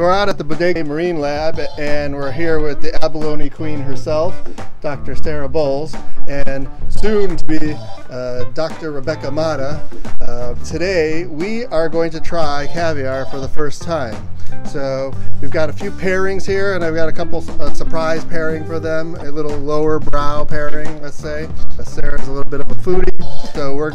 So we're out at the Bodega Marine Lab and we're here with the abalone queen herself, Dr. Sara Bowles, and soon to be uh, Dr. Rebeca Mata. Uh, today we are going to try caviar for the first time. So we've got a few pairings here and I've got a couple uh, surprise pairing for them, a little lower brow pairing, let's say. Uh, Sara's a little bit of a foodie, so we're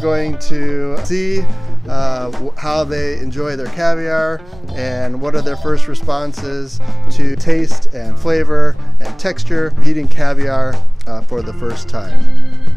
going to see uh, how they enjoy their caviar and what are their first responses to taste and flavor and texture of eating caviar uh, for the first time.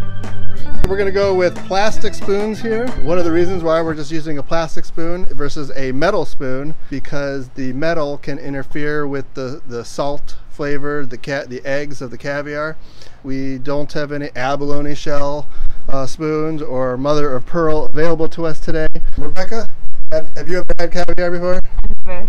We're gonna go with plastic spoons here. One of the reasons why we're just using a plastic spoon versus a metal spoon because the metal can interfere with the, the salt flavor, the cat, the eggs of the caviar. We don't have any abalone shell uh, spoons or mother of pearl available to us today. Rebeca, have, have you ever had caviar before? Never.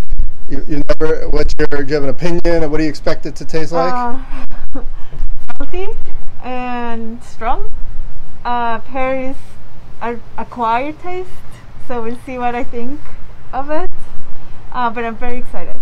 You, you never, what's your, do you have an opinion of what do you expect it to taste like? Uh, salty and strong. Uh, Paris a acquired taste, so we'll see what I think of it. Uh, but I'm very excited.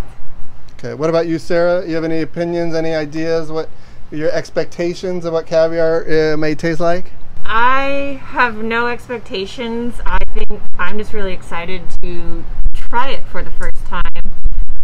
Okay, what about you, Sara? You have any opinions, any ideas, what your expectations of what caviar uh, may taste like? I have no expectations. I think I'm just really excited to try it for the first time.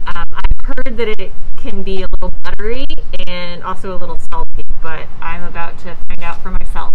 Um, I've heard that it can be a little buttery and also a little salty, but I'm about to find out for myself.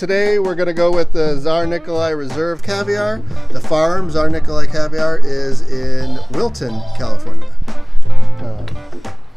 Today we're going to go with the Tsar Nicoulai Reserve Caviar. The farm, Tsar Nicoulai Caviar, is in Wilton, California. Uh,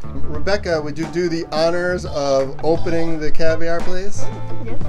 Rebeca, would you do the honors of opening the caviar, please? Yes.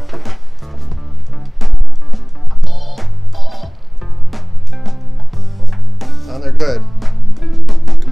Oh, they're good.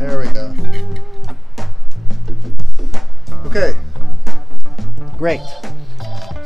There we go. Okay. Great.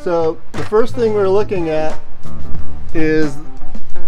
So first thing we're looking at is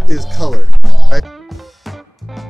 is color. Right?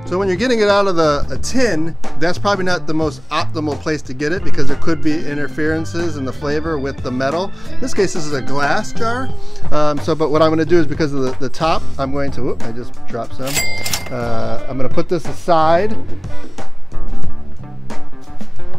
So when you're getting it out of the a tin, that's probably not the most optimal place to get it because there could be interferences in the flavor with the metal. In this case, this is a glass jar. Um, so, but what I'm going to do is because of the, the top, I'm going to, whoop, I just dropped some. Uh, I'm going to put this aside.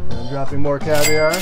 I'm dropping more caviar.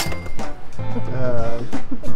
Uh,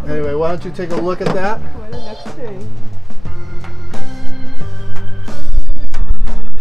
anyway, why don't you take a look at that? What it looks like.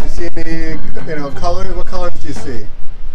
You see any, you know, colors? What colors do you see?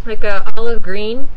Like a olive green,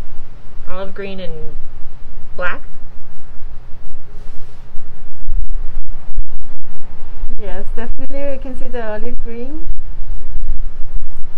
olive green and black. Yes, definitely I can see the olive green.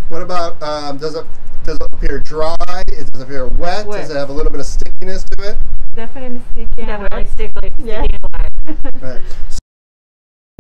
What about, um, does it does it appear dry? Does it appear wet? Wet. Does it have a little bit of stickiness to it? Definitely sticky and Definitely wet. sticky, Yeah. and wet. Right.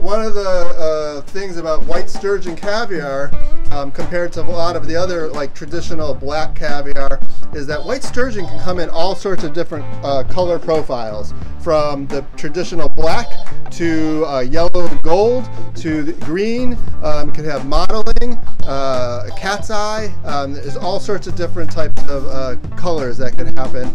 One of the uh, things about white sturgeon caviar, um, compared to a lot of the other like traditional black caviar, is that white sturgeon can come in all sorts of different uh, color profiles, from the traditional black to uh, yellow gold to green. Um, can have modeling, uh, cat's eye. Um, there's all sorts of different types of uh, colors that can happen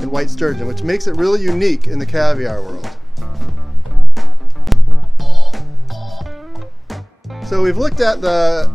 in white sturgeon, which makes it really unique in the caviar world. So we've looked at the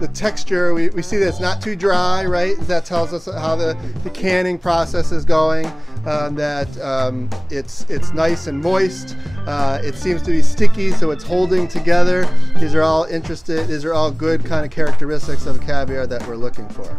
the texture. We, we see that it's not too dry, right? That tells us how the, the canning process is going. Um, that um, it's it's nice and moist. Uh, it seems to be sticky, so it's holding together. These are all interested. These are all good kind of characteristics of caviar that we're looking for.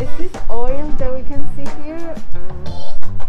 Is this oil that we can see here?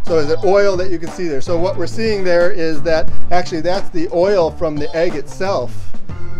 So is it oil that you can see there? So what we're seeing there is that actually that's the oil from the egg itself,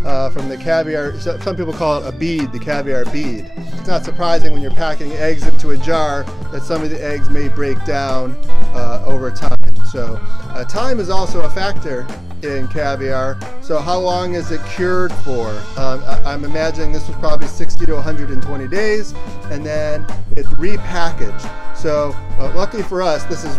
uh, from the caviar. So some people call it a bead, the caviar bead. It's not surprising when you're packing eggs into a jar that some of the eggs may break down uh, over time. So uh, time is also a factor in caviar. So how long is it cured for? Um, I, I'm imagining this was probably 60 to 120 days, and then it's repackaged. So uh, luckily for us, this is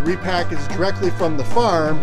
repackaged directly from the farm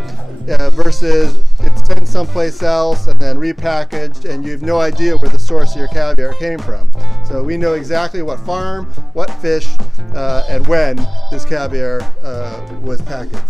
uh, versus it's sent someplace else and then repackaged and you have no idea where the source of your caviar came from. So we know exactly what farm, what fish, uh, and when this caviar uh, was packaged.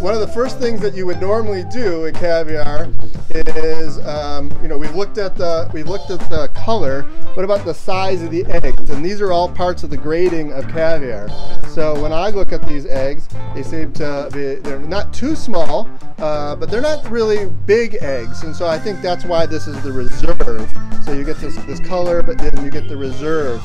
One of the first things that you would normally do in caviar is, um, you know, we've looked at the we've looked at the color. What about the size of the eggs? And these are all parts of the grading of caviar. So when I look at these eggs, they seem to be they're not too small, uh, but they're not really big eggs. And so I think that's why this is the reserve. So you get this this color, but then you get the reserve.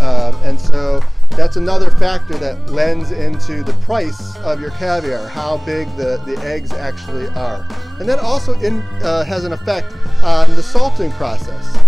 Um, and so that's another factor that lends into the price of your caviar, how big the, the eggs actually are. And that also in, uh, has an effect on the salting process,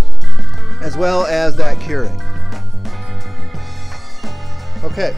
as well as that curing. Okay,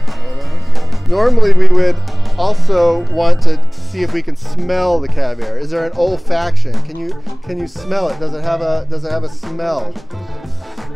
normally we would also want to see if we can smell the caviar. Is there an olfaction? Can you can you smell it? Does it have a does it have a smell?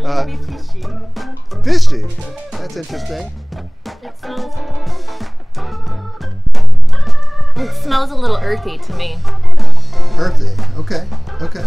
Uh, fishy. fishy. That's interesting. It smells. It smells a little earthy to me. Earthy. Okay. Okay.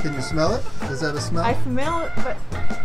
Can you smell it? Does it have a smell? I smell it, but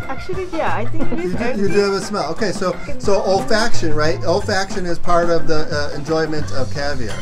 actually, yeah, I think it you, do, you do have a smell. Okay, so so olfaction, right? Olfaction is part of the uh, enjoyment of caviar.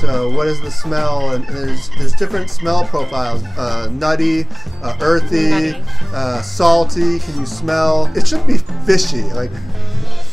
So what is the smell? And there's there's different smell profiles: uh, nutty, uh, earthy, Nutty. Uh, salty. Can you smell? It should be fishy. Like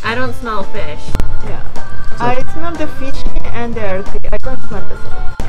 I don't smell fish. Yeah. I smell the fishy and the earthy. I don't smell the salt.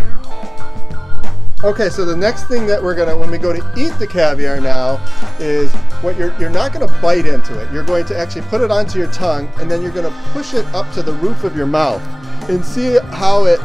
Okay, so the next thing that we're gonna, when we go to eat the caviar now, is what you're you're not gonna bite into it. You're going to actually put it onto your tongue, and then you're gonna push it up to the roof of your mouth, and see how it,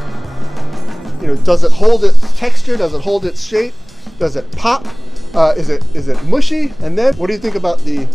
you know, does it hold its texture? Does it hold its shape? Does it pop? Uh, is it is it mushy? And then, what do you think about the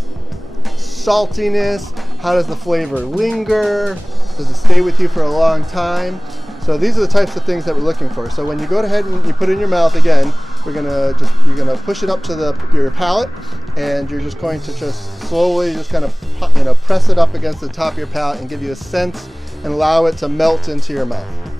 saltiness? How does the flavor linger? Does it stay with you for a long time? So these are the types of things that we're looking for. So when you go ahead and you put it in your mouth again, we're gonna just you're gonna push it up to the your palate, and you're just going to just slowly just kind of you know press it up against the top of your palate and give you a sense and allow it to melt into your mouth.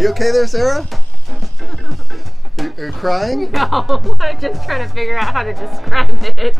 You okay there, Sara? Are you, are you crying? No, I'm just trying to figure out how to describe it.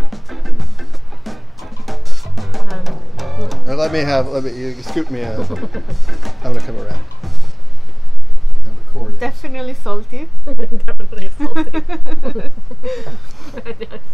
Um, Or let me have, let me, you scoop me a, I'm gonna come around. And record it. Definitely salty. definitely salty. That's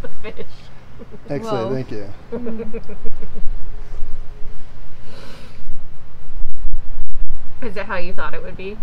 the fish. Excellent, Whoa. thank you. Is it how you thought it would be?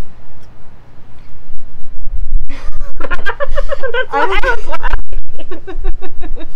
I was laughing.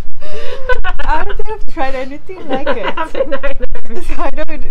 I don't think I've tried anything like I it. haven't either. So I don't.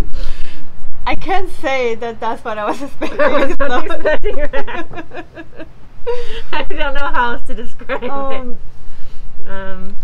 I can't say that that's what I was expecting. I was not so- expecting that. I don't know how else to describe um, it. Um,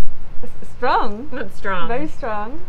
strong, not strong. very strong,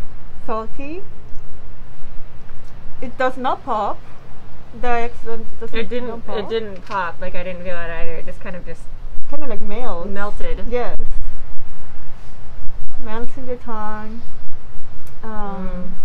salty. It does not pop. The accent doesn't It didn't. pop. It didn't pop. Like I didn't feel it either. It just kind of just Kind of like melt. melted. Yes. Melts in your tongue. Um,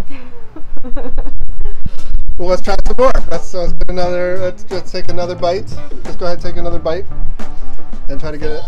Well, let's try some more. Let's, let's get another, let's just take another bite. Just go ahead and take another bite. And try to get it.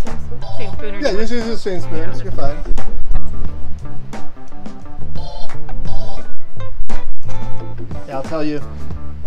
Same spoon or Yeah, do use, use the same spoons, you're fine. Yeah, I'll tell you.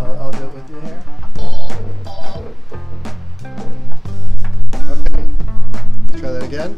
I'll, I'll do it with you here. Try that again.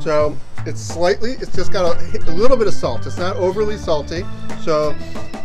So it's slightly, it's just got a, a little bit of salt. It's not overly salty, so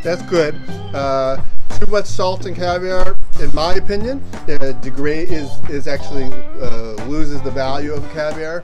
that's good. Uh, too much salt in caviar, in my opinion, uh, degrade is is actually uh, loses the value of caviar.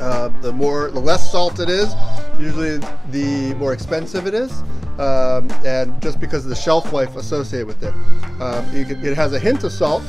Uh, the more, the less salt it is, usually the more expensive it is, um, and just because of the shelf life associated with it. Um, can, it has a hint of salt,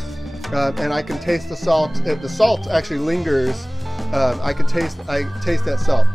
um, and I can taste the salt. uh, The salt actually lingers. Um, I can taste. I taste that salt.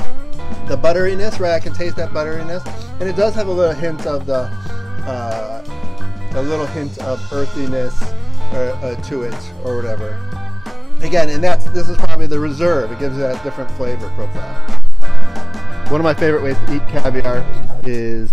The butteriness, right? I can taste that butteriness, and it does have a little hint of the, uh, a little hint of earthiness uh, uh, to it, or whatever. Again, and that's this is probably the reserve. It gives it that different flavor profile. One of my favorite ways to eat caviar is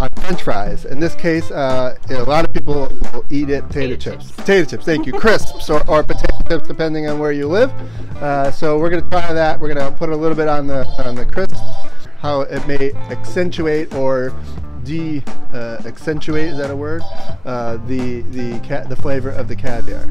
on French fries. In this case, uh, a lot of people will eat it potato Potato chips. chips. Potato chips, thank you. Crisps or, or potato chips, depending on where you live. Uh, so we're gonna try that. We're gonna put a little bit on the on the crisp, how it may accentuate or de uh, accentuate is that a word? Uh, the the the flavor of the caviar.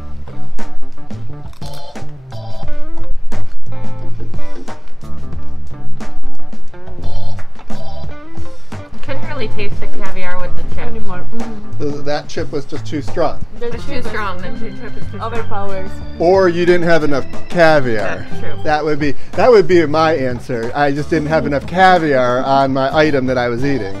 Couldn't really taste the caviar with the chips. Anymore. Mhm. So that chip was just too strong, The It's chip too is strong. The chip is too strong. Overpowers. or you didn't have enough caviar. That's true. That would be that would be my answer. I just didn't have enough caviar on my item that I was eating.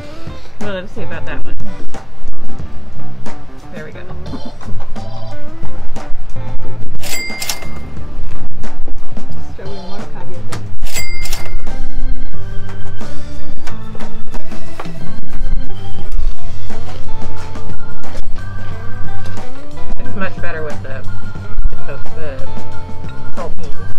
Well, let's see about that one.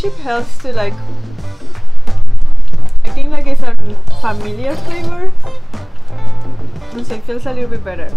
Chip helps to like. I think like it's a familiar flavor. And so it feels a little bit better.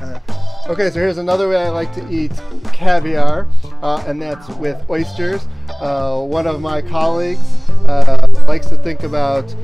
Uh, okay, so here's another way I like to eat caviar, uh, and that's with oysters. Uh, one of my colleagues uh, likes to think about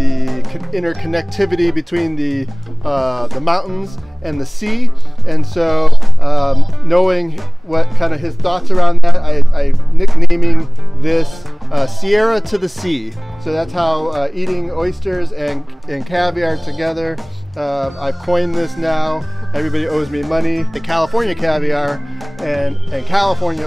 the interconnectivity between the uh, the mountains and the sea, and so um, knowing what kind of his thoughts around that, I, I nicknaming this uh, Sierra to the Sea. So that's how uh, eating oysters and, and caviar together. Uh, I've coined this now. Everybody owes me money. The California caviar and, and California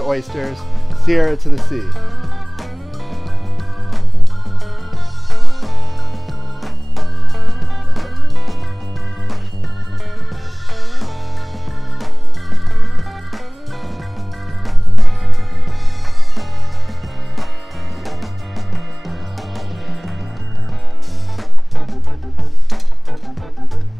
oysters, Sierra to the Sea.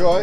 Enjoy.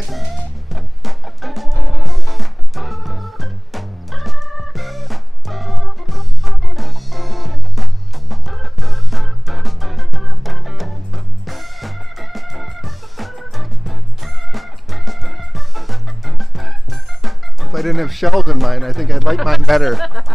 If I didn't have shells in mine, I think I'd like mine better.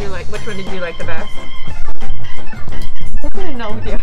You like? Which one did you like the best? I didn't know the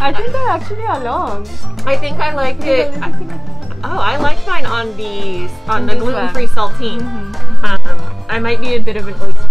I think they're actually along. I think I liked it. Thing- Oh, I liked mine on the on the gluten-free saltine. Mhm. Um, I might be a bit of an oyster.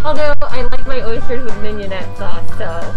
Although I like my oysters with mignonette sauce, so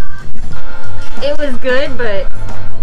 it was good, but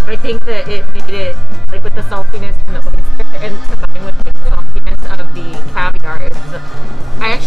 I think that it made it like with the saltiness from the oyster and combined with the saltiness of the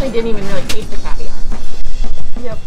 actually didn't even really taste the caviar. Yep.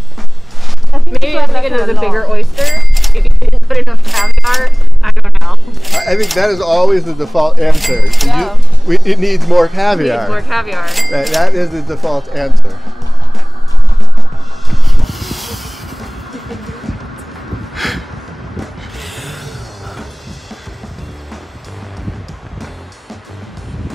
I think Maybe it's it's like because it was a bigger oyster. Maybe they didn't put enough caviar. I don't know. I I think that is always the default answer. You- we, it needs more Needs caviar. more caviar. That, that is the default answer.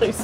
Really.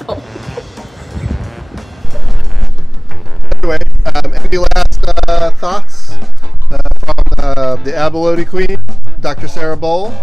Anyway, um, any last uh, thoughts uh, from uh, the abalone queen, Dr. Sara Bowl?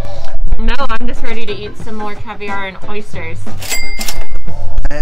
No, I'm just ready to eat some more caviar and oysters.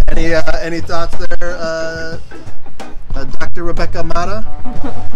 Any uh, any thoughts there, uh, uh, Dr. Rebeca Mata?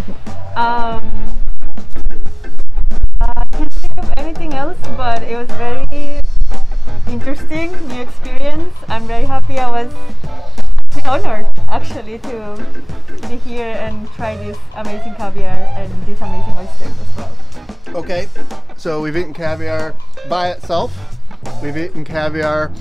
Um, I can't think of anything else, but it was very interesting, new experience. I'm very happy I was honored actually to be here and try this amazing caviar and these amazing oysters as well. Okay, so we've eaten caviar by itself. We've eaten caviar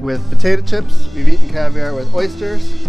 with potato chips. We've eaten caviar with oysters.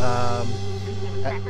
Um,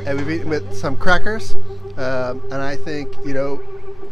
and we've eaten with some crackers. Um, and I think, you know,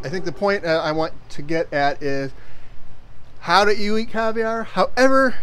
I think the point uh, I want to get at is how do you eat caviar? However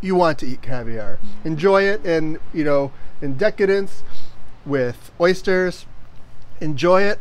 you want to eat caviar. Enjoy it in, you know, in decadence with oysters. Enjoy it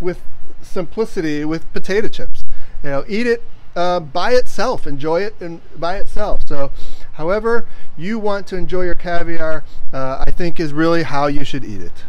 with simplicity with potato chips. You know, eat it uh, by itself. Enjoy it by itself. So, however you want to enjoy your caviar, uh, I think is really how you should eat it.